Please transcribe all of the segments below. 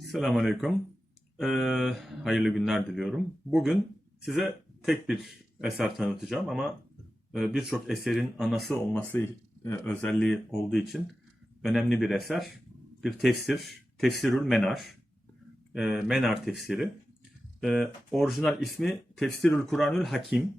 Selamünaleyküm. Ee, hayırlı günler diliyorum. Bugün size tek bir eser tanıtacağım ama e, birçok eserin anası olması e, özelliği olduğu için önemli bir eser. Bir tefsir, Tefsirül Menar. E, Menar tefsiri. E, orijinal ismi Tefsirül Kur'anül Hakim.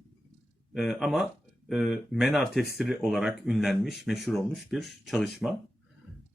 E, ama e, Menar tefsiri olarak ünlenmiş, meşhur olmuş bir çalışma.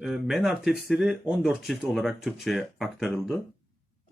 E, Menar tefsiri 14 cilt olarak Türkçe'ye aktarıldı.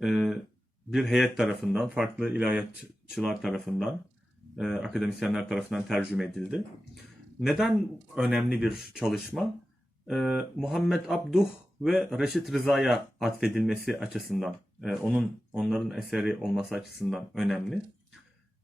E, Bir heyet tarafından, farklı ilahiyatçılar tarafından, e, akademisyenler tarafından tercüme edildi. Neden önemli bir çalışma? Muhammed Abduh ve Reşit Rıza'ya atfedilmesi açısından, onun onların eseri olması açısından önemli.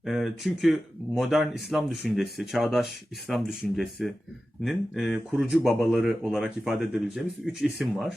E, Çünkü modern İslam düşüncesi, çağdaş İslam düşüncesinin e, kurucu babaları olarak ifade edebileceğimiz üç isim var.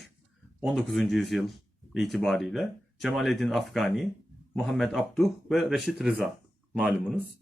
19. yüzyıl itibariyle Cemaleddin Afgani, Muhammed Abduh ve Reşit Rıza malumunuz.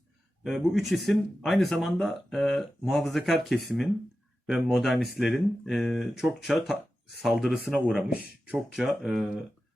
E, Bu üç isim aynı zamanda e, muhafazakar kesimin ve modernistlerin e, çokça saldırısına uğramış, çokça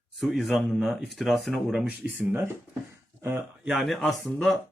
suizanlığına, iftirasına uğramış isimler. Ee, Yani aslında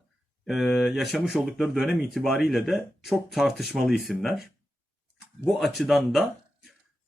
e, yaşamış oldukları dönem itibariyle de çok tartışmalı isimler. Bu açıdan da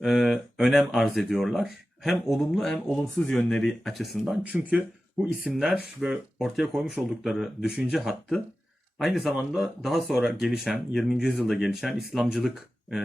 e, önem arz ediyorlar. Hem olumlu hem olumsuz yönleri açısından. Çünkü bu isimler ve ortaya koymuş oldukları düşünce hattı aynı zamanda daha sonra gelişen, 20. yüzyılda gelişen İslamcılık e,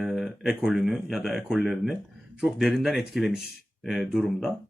ekolünü ya da ekollerini çok derinden etkilemiş e, durumda.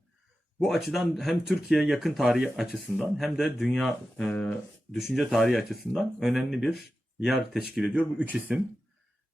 Bu açıdan hem Türkiye yakın tarihi açısından hem de dünya e, düşünce tarihi açısından önemli bir yer teşkil ediyor bu üç isim.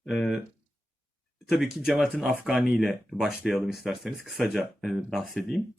E, tabii ki Cemalettin Afgani ile başlayalım isterseniz kısaca e, bahsedeyim.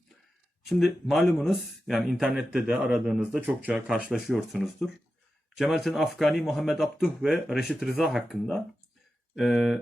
Şimdi malumunuz yani internette de aradığınızda çokça karşılaşıyorsunuzdur. Cemalettin Afgani, Muhammed Abduh ve Reşit Rıza hakkında e,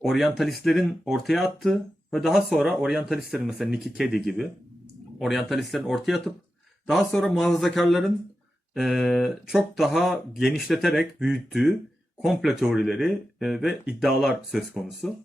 oryantalistlerin ortaya attığı ve daha sonra oryantalistlerin mesela Nikki Keddie gibi oryantalistlerin ortaya atıp daha sonra muhafazakarların e, çok daha genişleterek büyüttüğü komplo teorileri e, ve iddialar söz konusu.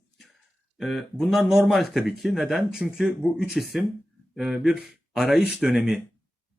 E, bunlar normal tabii ki. Neden? Çünkü bu üç isim e, bir arayış dönemi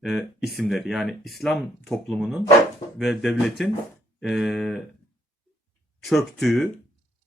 e, isimleri. Yani İslam toplumunun ve devletin e, çöktüğü,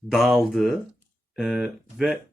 dağıldığı e, ve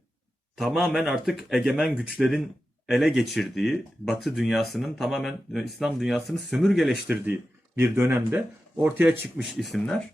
tamamen artık egemen güçlerin ele geçirdiği, Batı dünyasının tamamen e, İslam dünyasını sömürgeleştirdiği bir dönemde ortaya çıkmış isimler.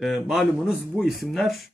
E, malumunuz bu isimler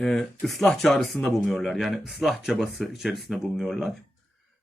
e, ıslah çağrısında bulunuyorlar. Yani ıslah çabası içerisinde bulunuyorlar.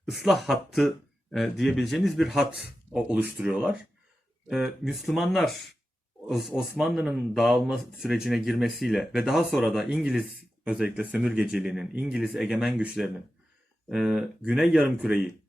Islah hattı e, diyebileceğimiz bir hat oluşturuyorlar. E, Müslümanlar Os- Osmanlı'nın dağılma sürecine girmesiyle ve daha sonra da İngiliz özellikle sömürgeciliğinin, İngiliz egemen güçlerinin e, Güney Yarımküre'yi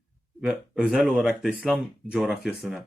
ve özel olarak da İslam coğrafyasını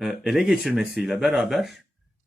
e, ele geçirmesiyle beraber,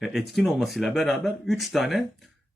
e, etkin olmasıyla beraber 3 tane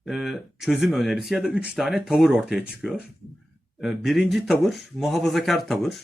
e, çözüm önerisi ya da 3 tane tavır ortaya çıkıyor. E, birinci tavır muhafazakar tavır.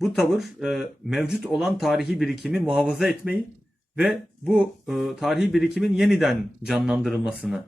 Bu tavır e, mevcut olan tarihi birikimi muhafaza etmeyi ve bu e, tarihi birikimin yeniden canlandırılmasını,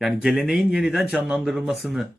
yani geleneğin yeniden canlandırılmasını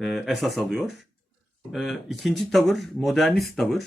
e, esas alıyor. E, ikinci tavır modernist tavır.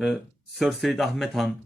E, Sir Seyyid Ahmet Han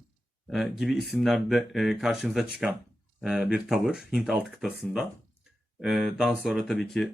e, gibi isimlerde e, karşımıza çıkan e, bir tavır Hint alt kıtasında. E, daha sonra tabii ki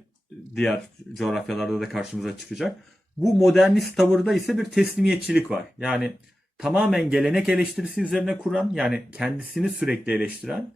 diğer coğrafyalarda da karşımıza çıkacak. Bu modernist tavırda ise bir teslimiyetçilik var. Yani tamamen gelenek eleştirisi üzerine kuran, yani kendisini sürekli eleştiren,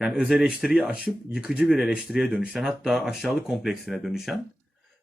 yani öz eleştiriyi aşıp yıkıcı bir eleştiriye dönüşen, hatta aşağılık kompleksine dönüşen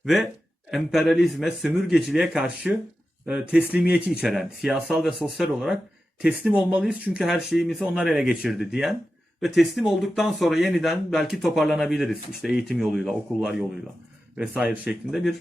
ve emperyalizme, sömürgeciliğe karşı e, teslimiyeti içeren, siyasal ve sosyal olarak teslim olmalıyız çünkü her şeyimizi onlar ele geçirdi diyen ve teslim olduktan sonra yeniden belki toparlanabiliriz. İşte eğitim yoluyla, okullar yoluyla vesaire şeklinde bir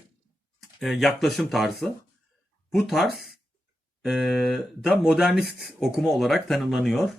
e, yaklaşım tarzı. Bu tarz e, da modernist okuma olarak tanımlanıyor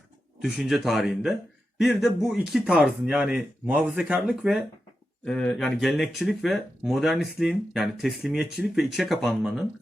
düşünce tarihinde. Bir de bu iki tarzın yani muhafazakarlık ve e, yani gelenekçilik ve modernistliğin yani teslimiyetçilik ve içe kapanmanın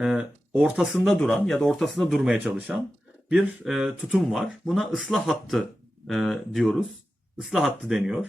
e, ortasında duran ya da ortasında durmaya çalışan bir e, tutum var. Buna ıslah hattı e, diyoruz. Islah hattı deniyor.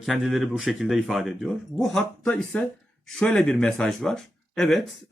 Kendileri bu şekilde ifade ediyor. Bu hatta ise şöyle bir mesaj var. evet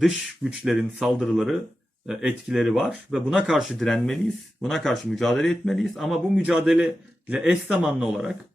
dış güçlerin saldırıları, etkileri var ve buna karşı direnmeliyiz. Buna karşı mücadele etmeliyiz. Ama bu mücadeleyle eş zamanlı olarak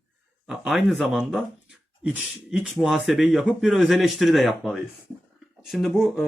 aynı zamanda iç, iç muhasebeyi yapıp bir öz eleştiri de yapmalıyız. Şimdi bu e,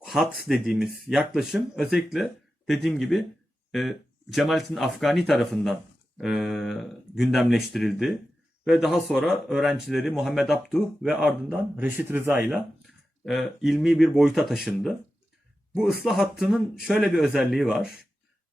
hat dediğimiz yaklaşım özellikle dediğim gibi e, Cemalettin Afgani tarafından e, gündemleştirildi ve daha sonra öğrencileri Muhammed Abduh ve ardından Reşit Rıza ile e, ilmi bir boyuta taşındı. Bu ıslah hattının şöyle bir özelliği var.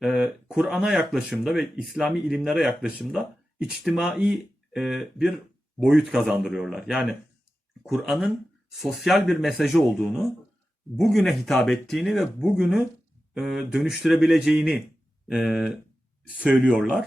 E, Kur'an'a yaklaşımda ve İslami ilimlere yaklaşımda içtimai e, bir boyut kazandırıyorlar. Yani Kur'an'ın sosyal bir mesajı olduğunu, bugüne hitap ettiğini ve bugünü e, dönüştürebileceğini e, söylüyorlar.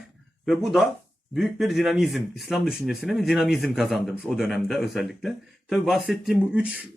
Ve bu da büyük bir dinamizm, İslam düşüncesine bir dinamizm kazandırmış o dönemde özellikle. Tabi bahsettiğim bu üç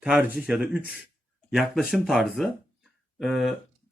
tercih ya da üç yaklaşım tarzı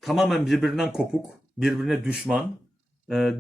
tamamen birbirinden kopuk, birbirine düşman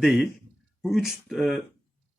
değil. Bu üç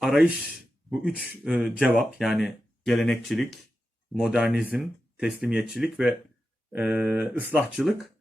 arayış, bu üç e, cevap yani gelenekçilik, modernizm, teslimiyetçilik ve e, ıslahçılık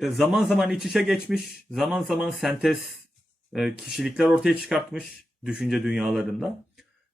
e, zaman zaman iç içe geçmiş, zaman zaman sentez e, kişilikler ortaya çıkartmış düşünce dünyalarında.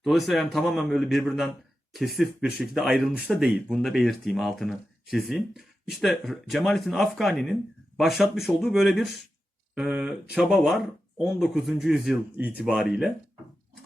Dolayısıyla yani tamamen böyle birbirinden kesif bir şekilde ayrılmış da değil. Bunu da belirteyim, altını çizeyim. İşte Cemalettin Afgani'nin başlatmış olduğu böyle bir e, çaba var 19. yüzyıl itibariyle.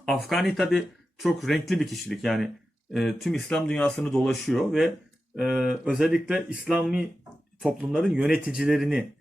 Afgani tabi çok renkli bir kişilik yani e, tüm İslam dünyasını dolaşıyor ve e, özellikle İslami toplumların yöneticilerini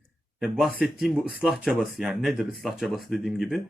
e, bahsettiğim bu ıslah çabası yani nedir ıslah çabası dediğim gibi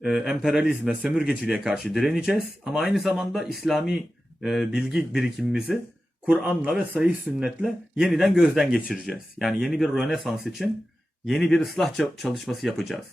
e, emperyalizme, sömürgeciliğe karşı direneceğiz ama aynı zamanda İslami e, bilgi birikimimizi Kur'an'la ve sahih sünnetle yeniden gözden geçireceğiz. Yani yeni bir Rönesans için yeni bir ıslah ça- çalışması yapacağız.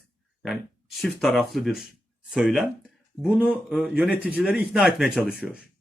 Yani çift taraflı bir söylem. Bunu e, yöneticileri ikna etmeye çalışıyor.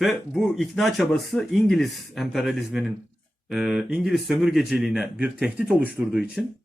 Ve bu ikna çabası İngiliz emperyalizminin, e, İngiliz sömürgeciliğine bir tehdit oluşturduğu için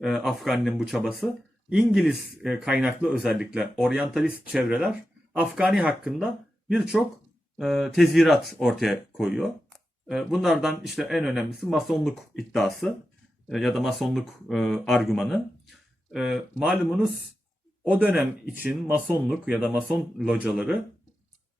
e, Afgani'nin bu çabası İngiliz kaynaklı özellikle oryantalist çevreler Afgani hakkında birçok tezvirat ortaya koyuyor. Bunlardan işte en önemlisi masonluk iddiası ya da masonluk argümanı. Malumunuz o dönem için masonluk ya da mason locaları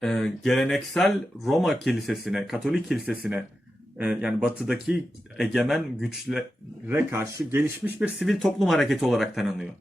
e, geleneksel Roma kilisesine, Katolik kilisesine e, yani batıdaki egemen güçlere karşı gelişmiş bir sivil toplum hareketi olarak tanınıyor.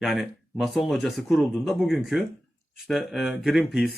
Yani Mason locası kurulduğunda bugünkü işte e, Greenpeace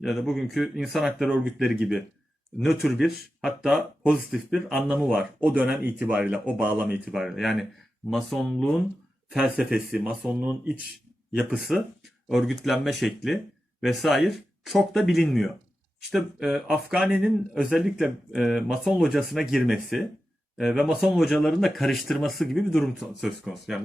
ya da bugünkü insan hakları örgütleri gibi nötr bir hatta pozitif bir anlamı var. O dönem itibariyle, o bağlam itibariyle. Yani masonluğun felsefesi, masonluğun iç yapısı, örgütlenme şekli vesaire çok da bilinmiyor. İşte e, Afgani'nin özellikle e, mason locasına girmesi e, ve mason localarını da karıştırması gibi bir durum söz konusu. Yani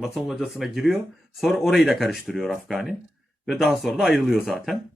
mason locasına giriyor, sonra orayı da karıştırıyor Afgani ve daha sonra da ayrılıyor zaten.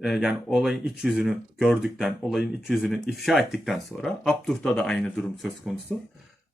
E, yani olayın iç yüzünü gördükten, olayın iç yüzünü ifşa ettikten sonra Abduh'ta da aynı durum söz konusu.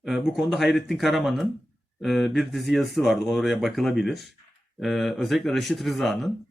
E, bu konuda Hayrettin Karaman'ın e, bir dizi yazısı vardı. Oraya bakılabilir. E, özellikle Reşit Rıza'nın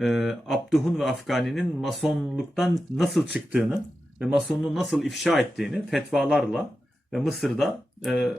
e, Abduh'un ve Afgani'nin masonluktan nasıl çıktığını ve masonluğu nasıl ifşa ettiğini fetvalarla ve Mısır'da e,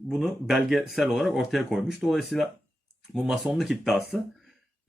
bunu belgesel olarak ortaya koymuş. Dolayısıyla bu masonluk iddiası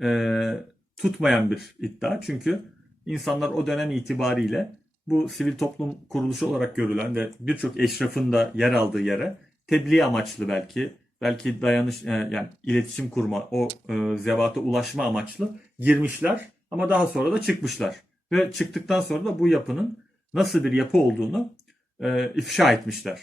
e, tutmayan bir iddia. Çünkü insanlar o dönem itibariyle bu sivil toplum kuruluşu olarak görülen ve birçok eşrafın da yer aldığı yere tebliğ amaçlı belki belki dayanış e, yani iletişim kurma o e, ulaşma amaçlı girmişler ama daha sonra da çıkmışlar ve çıktıktan sonra da bu yapının nasıl bir yapı olduğunu e, ifşa etmişler.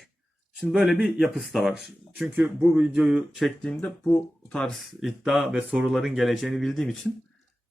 Şimdi böyle bir yapısı da var. Çünkü bu videoyu çektiğimde bu tarz iddia ve soruların geleceğini bildiğim için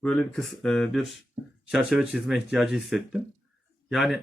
böyle bir kıs, e, bir çerçeve çizme ihtiyacı hissettim. Yani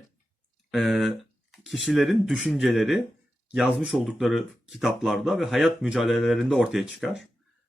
kişilerin düşünceleri yazmış oldukları kitaplarda ve hayat mücadelelerinde ortaya çıkar.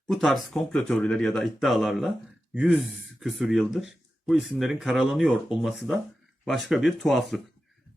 Bu tarz komplo teorileri ya da iddialarla yüz küsur yıldır bu isimlerin karalanıyor olması da başka bir tuhaflık.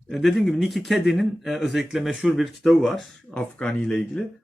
E, dediğim gibi Nikki Keddie'nin e, özellikle meşhur bir kitabı var Afgani ile ilgili.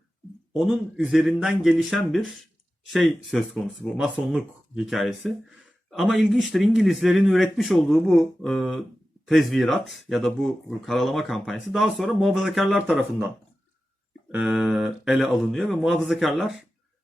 Onun üzerinden gelişen bir şey söz konusu bu masonluk hikayesi. Ama ilginçtir İngilizlerin üretmiş olduğu bu e, tezvirat ya da bu karalama kampanyası daha sonra muhafazakarlar tarafından e, ele alınıyor ve muhafazakarlar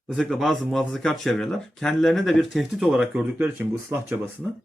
özellikle bazı muhafazakar çevreler kendilerine de bir tehdit olarak gördükleri için bu ıslah çabasını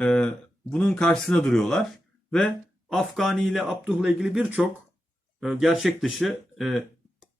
e, bunun karşısına duruyorlar ve Afgani ile Abduh'la ilgili birçok e, gerçek dışı e,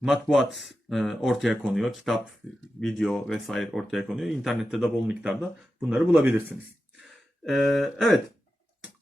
matbuat e, ortaya konuyor. Kitap, video vesaire ortaya konuyor. İnternette de bol miktarda bunları bulabilirsiniz. E, evet,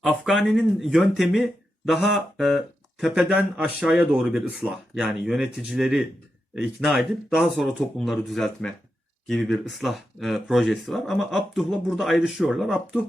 Afgani'nin yöntemi daha e, tepeden aşağıya doğru bir ıslah. Yani yöneticileri e, ikna edip daha sonra toplumları düzeltme gibi bir ıslah e, projesi var. Ama Abduh'la burada ayrışıyorlar. Abduh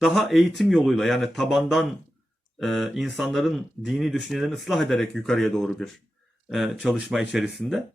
daha eğitim yoluyla yani tabandan e, insanların dini düşüncelerini ıslah ederek yukarıya doğru bir e, çalışma içerisinde.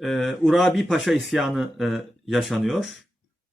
E, Urabi Paşa isyanı e, yaşanıyor.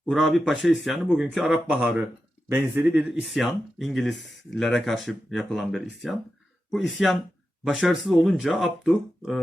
Urabi Paşa isyanı bugünkü Arap Baharı benzeri bir isyan. İngilizlere karşı yapılan bir isyan. Bu isyan başarısız olunca Abduh e,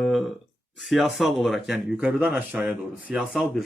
siyasal olarak yani yukarıdan aşağıya doğru siyasal bir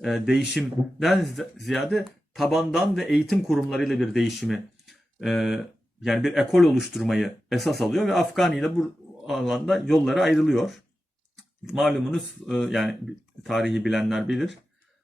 e, değişimden ziyade tabandan ve eğitim kurumlarıyla bir değişimi e, yani bir ekol oluşturmayı esas alıyor ve Afgani ile bu alanda yolları ayrılıyor. Malumunuz e, yani tarihi bilenler bilir.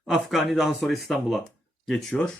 Afgani daha sonra İstanbul'a geçiyor.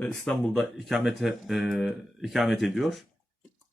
E, İstanbul'da ikamete e, ikamet ediyor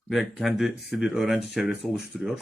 ve kendisi bir öğrenci çevresi oluşturuyor.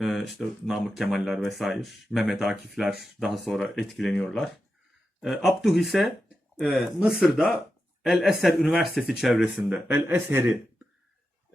E, işte Namık Kemaller vesaire, Mehmet Akifler daha sonra etkileniyorlar. E, Abduh ise e, Mısır'da El Eser Üniversitesi çevresinde El Eser'i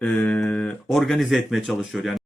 e, organize etmeye çalışıyor. Yani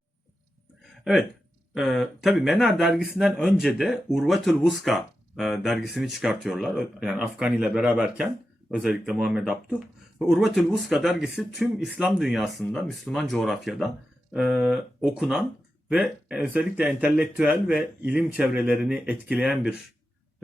Evet, e, tabii Menar dergisinden önce de Urvatul Vuska e, dergisini çıkartıyorlar. Yani Afgan ile beraberken özellikle Muhammed Abduh. Ve Vuska dergisi tüm İslam dünyasında, Müslüman coğrafyada e, okunan ve özellikle entelektüel ve ilim çevrelerini etkileyen bir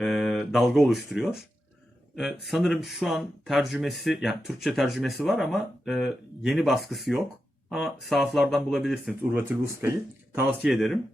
e, dalga oluşturuyor. E, sanırım şu an tercümesi, yani Türkçe tercümesi var ama e, yeni baskısı yok. Ama sahaflardan bulabilirsiniz Urvatul Vuska'yı. Tavsiye ederim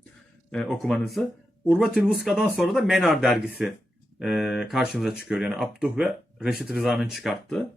e, okumanızı. Urvatul Vuska'dan sonra da Menar dergisi e, karşımıza çıkıyor. Yani Abduh ve Reşit Rıza'nın çıkarttığı.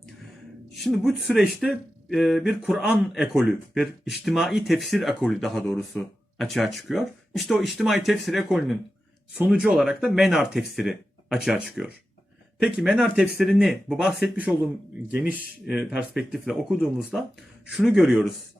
Şimdi bu süreçte e, bir Kur'an ekolü, bir içtimai tefsir ekolü daha doğrusu açığa çıkıyor. İşte o içtimai tefsir ekolünün sonucu olarak da Menar tefsiri açığa çıkıyor. Peki Menar tefsirini bu bahsetmiş olduğum geniş e, perspektifle okuduğumuzda şunu görüyoruz.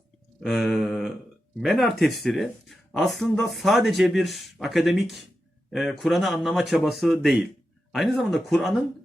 Menar tefsiri aslında sadece bir akademik Kur'an'ı anlama çabası değil. Aynı zamanda Kur'an'ın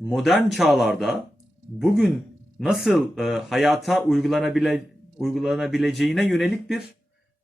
modern çağlarda bugün nasıl e, hayata uygulanabile, uygulanabileceğine yönelik bir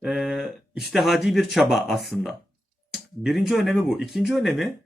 e, iştihadi bir çaba aslında. Birinci önemi bu. İkinci önemi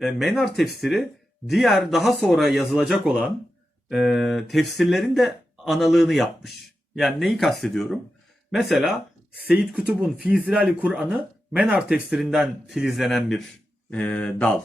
e, Menar tefsiri diğer daha sonra yazılacak olan e, tefsirlerin de analığını yapmış. Yani neyi kastediyorum? Mesela Seyyid Kutub'un Fizilali Kur'an'ı Menar tefsirinden filizlenen bir e, dal.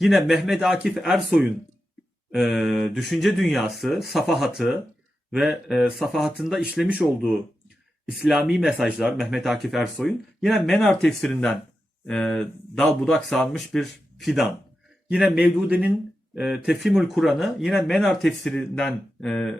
Yine Mehmet Akif Ersoy'un e, düşünce dünyası, safahatı ve e, safahatında işlemiş olduğu İslami mesajlar Mehmet Akif Ersoy'un yine Menar tefsirinden e, dal budak salmış bir fidan. Yine Mevdudi'nin e, Tefhimül Kur'an'ı yine Menar tefsirinden e,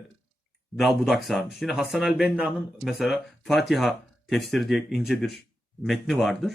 dal budak sarmış. Yine Hasan el-Benna'nın mesela Fatiha tefsiri diye ince bir metni vardır.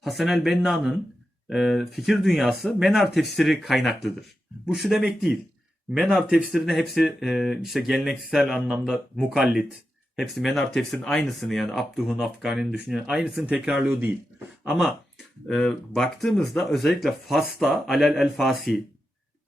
Hasan el-Benna'nın e, fikir dünyası Menar tefsiri kaynaklıdır. Bu şu demek değil. Menar tefsirine hepsi e, işte geleneksel anlamda mukallit. Hepsi Menar tefsirinin aynısını yani Abduhun Afgani'nin düşünen aynısını tekrarlıyor değil. Ama e, baktığımızda özellikle Fas'ta Alel El Fasi,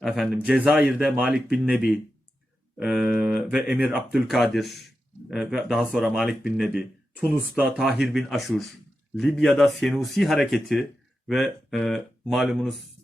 efendim Cezayir'de Malik bin Nebi e, ve Emir Abdülkadir e, ve daha sonra Malik bin Nebi, Tunus'ta Tahir bin Aşur, Libya'da Senusi hareketi ve e, malumunuz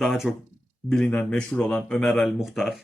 daha çok bilinen, meşhur olan Ömer el Muhtar.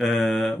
E,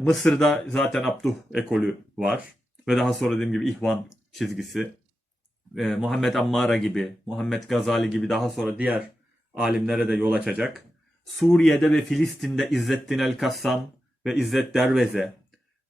Mısır'da zaten Abduh ekolü var ve daha sonra dediğim gibi İhvan çizgisi e, Muhammed Ammara gibi, Muhammed Gazali gibi daha sonra diğer alimlere de yol açacak. Suriye'de ve Filistin'de İzzettin El Kassam ve İzzet Derveze.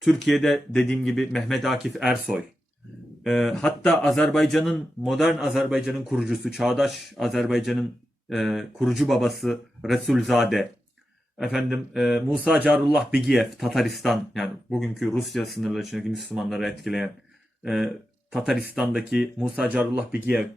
Türkiye'de dediğim gibi Mehmet Akif Ersoy. E, hatta Azerbaycan'ın, modern Azerbaycan'ın kurucusu, çağdaş Azerbaycan'ın e, kurucu babası Resulzade. efendim e, Musa Carullah Bigiyev Tataristan yani bugünkü Rusya sınırları içindeki Müslümanları etkileyen e, Tataristan'daki Musa Carullah Bigiyev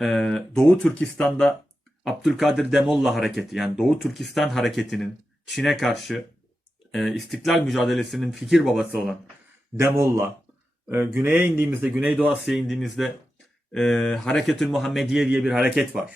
e, Doğu Türkistan'da Abdülkadir Demolla hareketi yani Doğu Türkistan hareketinin Çin'e karşı e, istiklal mücadelesinin fikir babası olan Demolla e, güneye indiğimizde Güneydoğu Asya'ya indiğimizde e, Hareketül Muhammediye diye bir hareket var.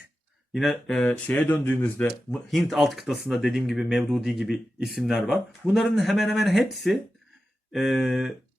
Yine e, şeye döndüğümüzde Hint alt kıtasında dediğim gibi Mevdudi gibi isimler var. Bunların hemen hemen hepsi e,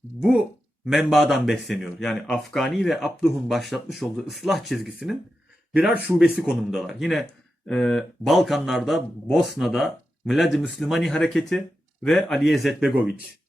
bu menbadan besleniyor. Yani Afgani ve Abduh'un başlatmış olduğu ıslah çizgisinin birer şubesi konumdalar. Yine e, Balkanlarda, Bosna'da Mladi Müslümani Hareketi ve Aliye Zetbegoviç.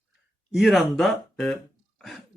İran'da e,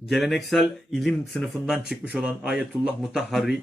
geleneksel ilim sınıfından çıkmış olan Ayetullah Mutahhari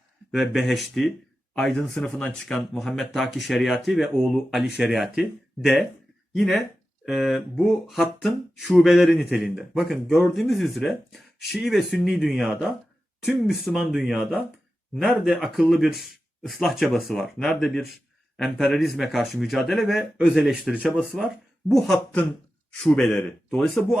ve Beheşti, Aydın sınıfından çıkan Muhammed Taki Şeriati ve oğlu Ali Şeriati de yine e, bu hattın şubeleri niteliğinde. Bakın gördüğümüz üzere Şii ve Sünni dünyada, tüm Müslüman dünyada nerede akıllı bir ıslah çabası var, nerede bir emperyalizme karşı mücadele ve öz eleştiri çabası var, bu hattın şubeleri. Dolayısıyla bu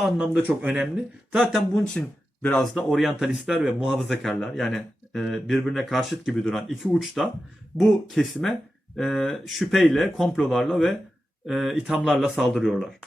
anlamda çok önemli. Zaten bunun için biraz da oryantalistler ve muhafazakarlar yani e, birbirine karşıt gibi duran iki uçta bu kesime e, şüpheyle, komplolarla ve e, ithamlarla saldırıyorlar.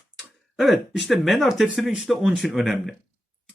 Evet işte Menar tefsiri işte onun için önemli.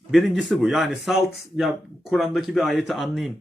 Birincisi bu. Yani salt ya Kur'an'daki bir ayeti anlayayım.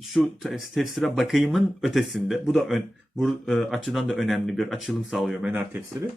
Şu tefsire bakayımın ötesinde. Bu da ön, bu açıdan da önemli bir açılım sağlıyor Menar tefsiri.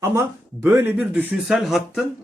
Ama böyle bir düşünsel hattın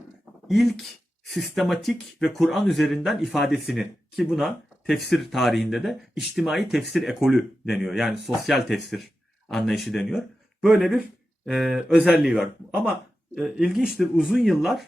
ilk sistematik ve Kur'an üzerinden ifadesini ki buna tefsir tarihinde de içtimai tefsir ekolü deniyor. Yani sosyal tefsir anlayışı deniyor. Böyle bir e, özelliği var. Ama e, ilginçtir uzun yıllar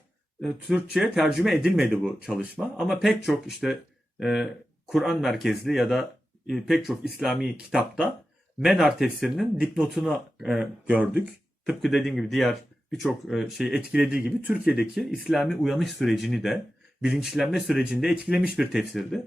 e, Türkçe'ye tercüme edilmedi bu çalışma. Ama pek çok işte e, Kur'an merkezli ya da e, pek çok İslami kitapta Menar tefsirinin dipnotunu e, gördük. Tıpkı dediğim gibi diğer birçok e, şeyi etkilediği gibi Türkiye'deki İslami uyanış sürecini de bilinçlenme sürecinde etkilemiş bir tefsirdi.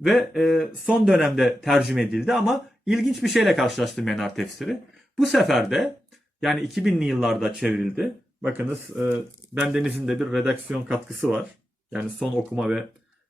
Ve e, son dönemde tercüme edildi ama ilginç bir şeyle karşılaştı Menar tefsiri. Bu sefer de yani 2000'li yıllarda çevrildi. Bakınız e, Bendeniz'in de bir redaksiyon katkısı var. Yani son okuma ve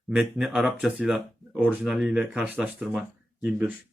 metni Arapçasıyla orijinaliyle karşılaştırma gibi bir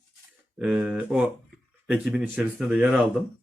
e, o ekibin içerisinde de yer aldım.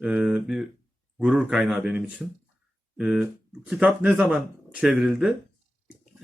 E, bir gurur kaynağı benim için. E, kitap ne zaman çevrildi?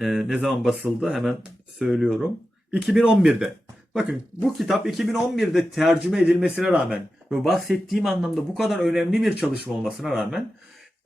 E, ne zaman basıldı? Hemen söylüyorum. 2011'de. Bakın bu kitap 2011'de tercüme edilmesine rağmen ve bahsettiğim anlamda bu kadar önemli bir çalışma olmasına rağmen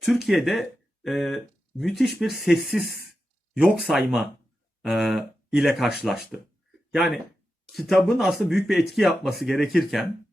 Türkiye'de e, müthiş bir sessiz yok sayma e, ile karşılaştı. Yani kitabın aslında büyük bir etki yapması gerekirken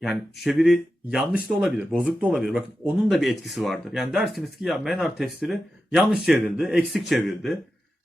yani çeviri yanlış da olabilir, bozuk da olabilir. Bakın onun da bir etkisi vardır. Yani dersiniz ki ya Menar tefsiri yanlış çevrildi, eksik çevrildi,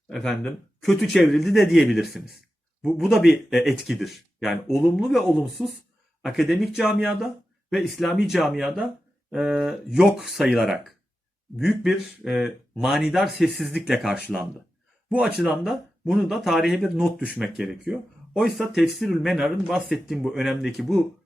efendim kötü çevrildi de diyebilirsiniz. Bu, bu da bir e, etkidir. Yani olumlu ve olumsuz akademik camiada ve İslami camiada e, yok sayılarak büyük bir e, manidar sessizlikle karşılandı. Bu açıdan da bunu da tarihe bir not düşmek gerekiyor. Oysa Tefsirül Menar'ın bahsettiğim bu önemdeki bu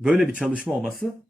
böyle bir çalışma olması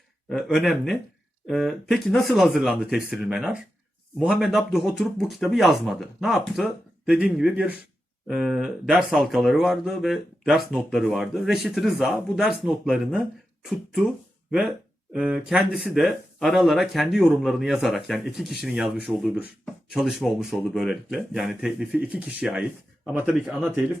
e, önemli. E, peki nasıl hazırlandı Tefsirül Menar? Muhammed Abduh oturup bu kitabı yazmadı. Ne yaptı? Dediğim gibi bir e, ders halkaları vardı ve ders notları vardı. Reşit Rıza bu ders notlarını tuttu ve e, kendisi de aralara kendi yorumlarını yazarak yani iki kişinin yazmış olduğu bir çalışma olmuş oldu böylelikle. Yani teklifi iki kişiye ait. Ama tabii ki ana telif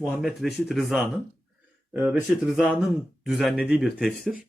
Muhammed Reşit Rıza'nın Reşit Rıza'nın düzenlediği bir tefsir.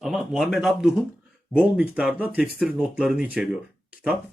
Ama Muhammed Abduh'un bol miktarda tefsir notlarını içeriyor kitap.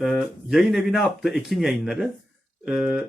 E, yayın evi ne yaptı? Ekin yayınları. E,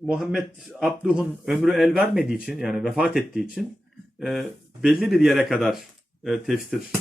Muhammed Abduh'un ömrü el vermediği için yani vefat ettiği için e, belli bir yere kadar e, tefsir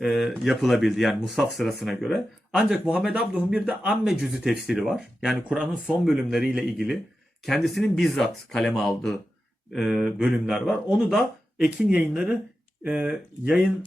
e, yapılabildi yani Musaf sırasına göre. Ancak Muhammed Abduh'un bir de amme cüzü tefsiri var. Yani Kur'an'ın son bölümleriyle ilgili kendisinin bizzat kaleme aldığı e, bölümler var. Onu da Ekin yayınları e, yayın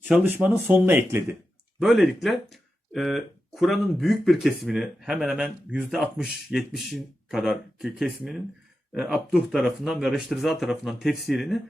çalışmanın sonuna ekledi. Böylelikle e, Kur'an'ın büyük bir kesimini hemen hemen %60-70'in kadar kesiminin e, Abduh tarafından ve Reşit Rıza tarafından tefsirini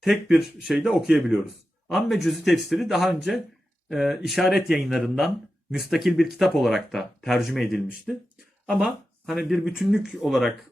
tek bir şeyde okuyabiliyoruz. Amme cüzü tefsiri daha önce e, işaret yayınlarından müstakil bir kitap olarak da tercüme edilmişti. Ama hani bir bütünlük olarak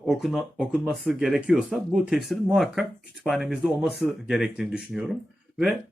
okuna, okunması gerekiyorsa bu tefsirin muhakkak kütüphanemizde olması gerektiğini düşünüyorum. Ve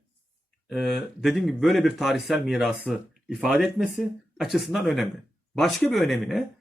e, dediğim gibi böyle bir tarihsel mirası ifade etmesi açısından önemli. Başka bir önemine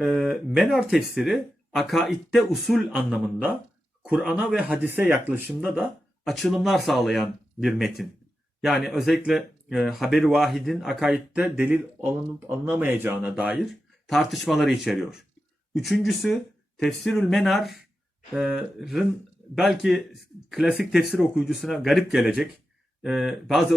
e, Menar tefsiri akaidde usul anlamında Kur'an'a ve hadise yaklaşımda da açılımlar sağlayan bir metin. Yani özellikle e, haber-i vahidin akaidde delil alınıp alınamayacağına dair tartışmaları içeriyor. Üçüncüsü Tefsirül Menar'ın belki klasik tefsir okuyucusuna garip gelecek e, bazı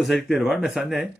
özellikleri var. Mesela ne?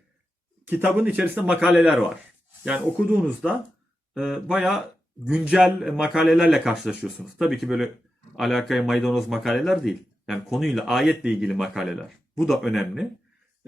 Kitabın içerisinde makaleler var. Yani okuduğunuzda e, bayağı güncel makalelerle karşılaşıyorsunuz. Tabii ki böyle alakaya maydanoz makaleler değil. Yani konuyla, ayetle ilgili makaleler. Bu da önemli.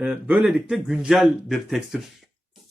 E, böylelikle güncel bir tefsir,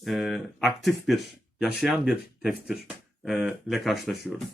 e, aktif bir, yaşayan bir tefsir e, ile karşılaşıyoruz.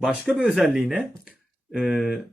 Başka bir özelliğine e,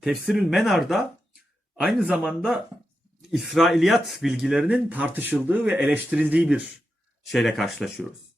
Tefsirül Menar'da aynı zamanda İsrailiyat bilgilerinin tartışıldığı ve eleştirildiği bir şeyle karşılaşıyoruz.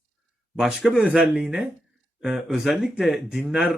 Başka bir özelliğine e, özellikle dinler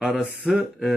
arası e,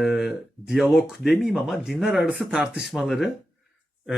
diyalog demeyeyim ama dinler arası tartışmaları e,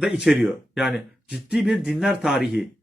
da içeriyor. Yani ciddi bir dinler tarihi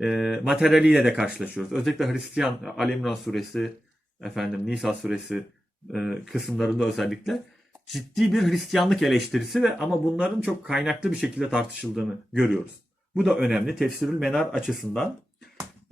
e, materyaliyle de karşılaşıyoruz. Özellikle Hristiyan Ali İmran suresi, efendim Nisa suresi e, kısımlarında özellikle ciddi bir Hristiyanlık eleştirisi ve ama bunların çok kaynaklı bir şekilde tartışıldığını görüyoruz. Bu da önemli tefsirül menar açısından.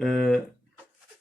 E,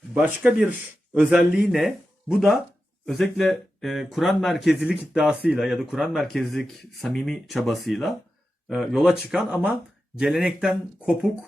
başka bir özelliği ne? Bu da özellikle e, Kur'an merkezlilik iddiasıyla ya da Kur'an merkezlilik samimi çabasıyla e, yola çıkan ama gelenekten kopuk,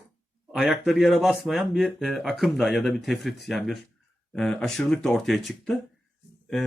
ayakları yere basmayan bir e, akım da ya da bir tefrit yani bir e, aşırılık da ortaya çıktı. E,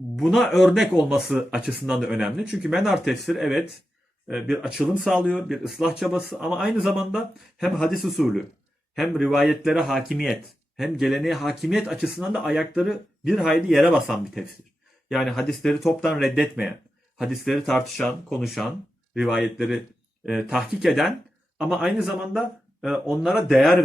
buna örnek olması açısından da önemli. Çünkü menar tefsir evet e, bir açılım sağlıyor, bir ıslah çabası ama aynı zamanda hem hadis usulü, hem rivayetlere hakimiyet, hem geleneğe hakimiyet açısından da ayakları bir hayli yere basan bir tefsir. Yani hadisleri toptan reddetmeyen, hadisleri tartışan, konuşan, rivayetleri e, tahkik eden ama aynı zamanda e, onlara değer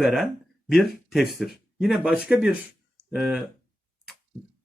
veren bir tefsir. Yine başka bir e,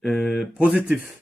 e, pozitif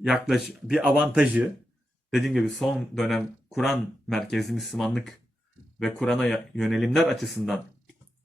yaklaş bir avantajı dediğim gibi son dönem Kur'an merkezli Müslümanlık ve Kur'an'a yönelimler açısından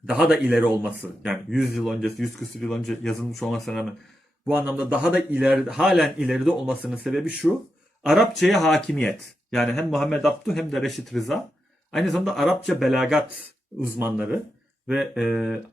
daha da ileri olması yani 100 yıl önce 100 küsur yıl önce yazılmış olmasına rağmen bu anlamda daha da ileri halen ileride olmasının sebebi şu Arapçaya hakimiyet. Yani hem Muhammed Abdu hem de Reşit Rıza aynı zamanda Arapça belagat uzmanları ve e,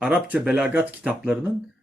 Arapça belagat kitaplarının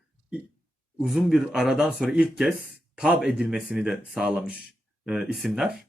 uzun bir aradan sonra ilk kez tab edilmesini de sağlamış e, isimler.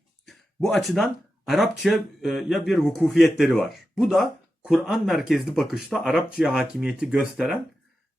Bu açıdan Arapçaya e, bir vukufiyetleri var. Bu da Kur'an merkezli bakışta Arapçaya hakimiyeti gösteren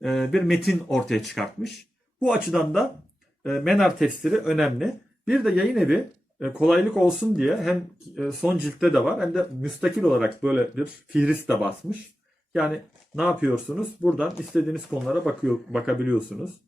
e, bir metin ortaya çıkartmış. Bu açıdan da e, Menar tefsiri önemli. Bir de yayın evi kolaylık olsun diye hem son ciltte de var hem de müstakil olarak böyle bir fihrist de basmış. Yani ne yapıyorsunuz? Buradan istediğiniz konulara bakıyor, bakabiliyorsunuz.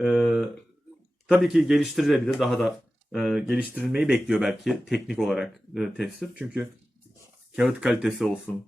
Ee, tabii ki geliştirilebilir. Daha da e, geliştirilmeyi bekliyor belki teknik olarak e, tefsir. Çünkü kağıt kalitesi olsun,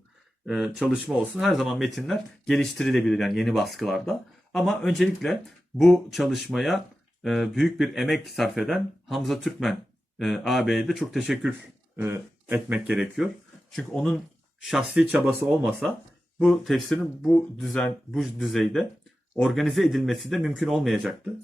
e, çalışma olsun her zaman metinler geliştirilebilir yani yeni baskılarda. Ama öncelikle bu çalışmaya e, büyük bir emek sarf eden Hamza Türkmen e, ağabeye de çok teşekkür e, etmek gerekiyor. Çünkü onun şahsi çabası olmasa bu tefsirin bu düzen bu düzeyde organize edilmesi de mümkün olmayacaktı.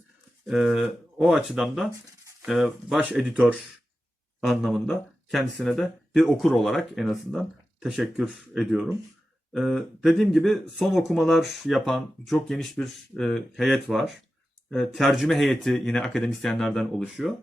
E, o açıdan da e, baş editör anlamında kendisine de bir okur olarak en azından teşekkür ediyorum. E, dediğim gibi son okumalar yapan çok geniş bir e, heyet var. E, tercüme heyeti yine akademisyenlerden oluşuyor.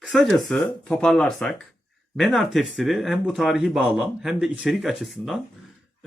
Kısacası toparlarsak Menar tefsiri hem bu tarihi bağlam hem de içerik açısından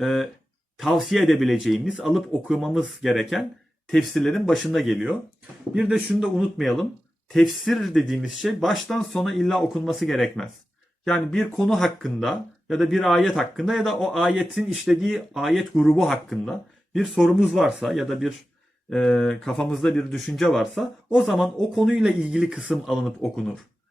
e, tavsiye edebileceğimiz, alıp okumamız gereken tefsirlerin başında geliyor. Bir de şunu da unutmayalım. Tefsir dediğimiz şey baştan sona illa okunması gerekmez. Yani bir konu hakkında ya da bir ayet hakkında ya da o ayetin işlediği ayet grubu hakkında bir sorumuz varsa ya da bir e, kafamızda bir düşünce varsa o zaman o konuyla ilgili kısım alınıp okunur.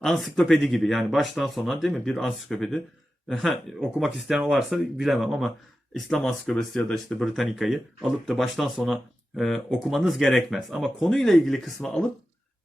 Ansiklopedi gibi yani baştan sona değil mi bir ansiklopedi. okumak isteyen varsa bilemem ama İslam Ansiklopedisi ya da işte Britannica'yı alıp da baştan sona e, okumanız gerekmez. Ama konuyla ilgili kısmı alıp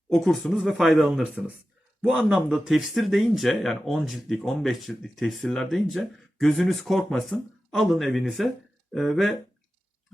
okursunuz ve faydalanırsınız. Bu anlamda tefsir deyince yani 10 ciltlik 15 ciltlik tefsirler deyince gözünüz korkmasın. Alın evinize e, ve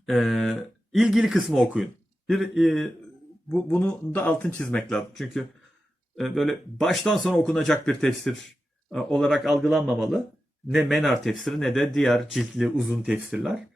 e, ilgili kısmı okuyun. Bir e, bu, bunu da altın çizmek lazım. Çünkü e, böyle baştan sona okunacak bir tefsir e, olarak algılanmamalı. Ne Menar tefsiri ne de diğer ciltli uzun tefsirler.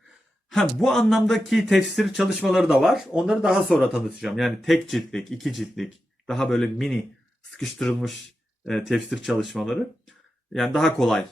Ha, bu anlamdaki tefsir çalışmaları da var. Onları daha sonra tanıtacağım. Yani tek ciltlik, iki ciltlik, daha böyle mini sıkıştırılmış e, tefsir çalışmaları. Yani daha kolay.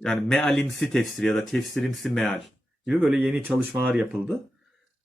Yani mealimsi tefsir ya da tefsirimsi meal gibi böyle yeni çalışmalar yapıldı.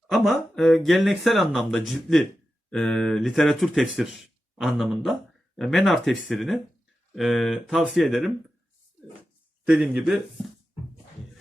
Ama e, geleneksel anlamda ciltli e, literatür tefsir anlamında e, Menar tefsirini e, tavsiye ederim. Dediğim gibi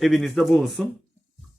evinizde bulunsun.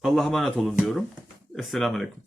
Allah'a emanet olun diyorum. Esselamu Aleyküm.